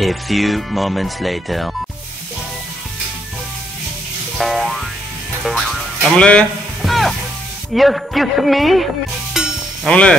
A few moments later. Amalu. Yes kiss me Amalu.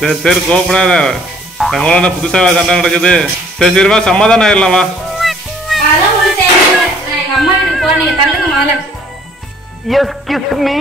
சரி சரி கோபப்படாத நம்மளால புதுசாக சண்டை நடக்குது? சரி சரிவா சமாதானம் ஆயிடலாம் வா. எஸ் கிஸ் மீ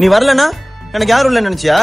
நீ வரலனா எனக்கு யாரும் இல்லைன்னு நினைச்சியா?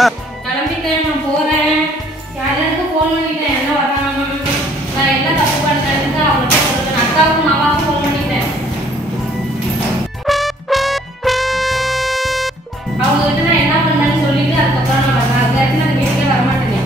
அவங்க கிட்ட நான் என்ன பண்ணேன்னு சொல்லிட்டு அதுக்கப்புறம் நான் வரேன் அது வரைக்கும் நான் வீட்டுக்கே வரமாட்டேனே.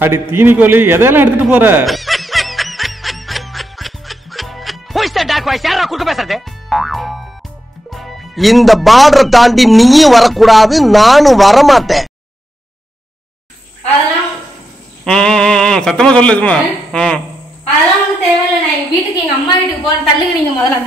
அடி தீனி கோழி எதையெல்லாம் எடுத்துட்டு போற? இந்த பார்டரை தாண்டி நீயும் வரக்கூடாது நானும் வரமாட்டேன். சத்தமா சொல்லு சும்மா. அதெல்லாம் ஒன்றும் தேவையில்லை நான் எங்க வீட்டுக்கு எங்க அம்மா வீட்டுக்கு போறேன் தள்ளுங்க நீங்க முதல்ல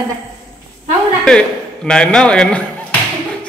நான் என்ன என்ன?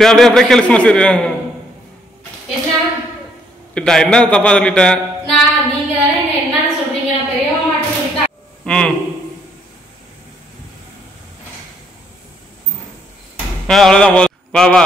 சரி அப்படியே அப்படியே கேளு சும்மா என்ன? தப்பா சொல்லிட்டேன் ம். ஆ அவ்வளோதான் போதும் வா வா.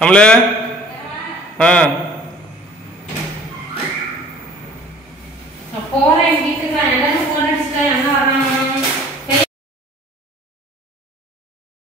நம்மளே ஆ. போறேன் வீட்டுக்கு எல்லாரும் போறேன்.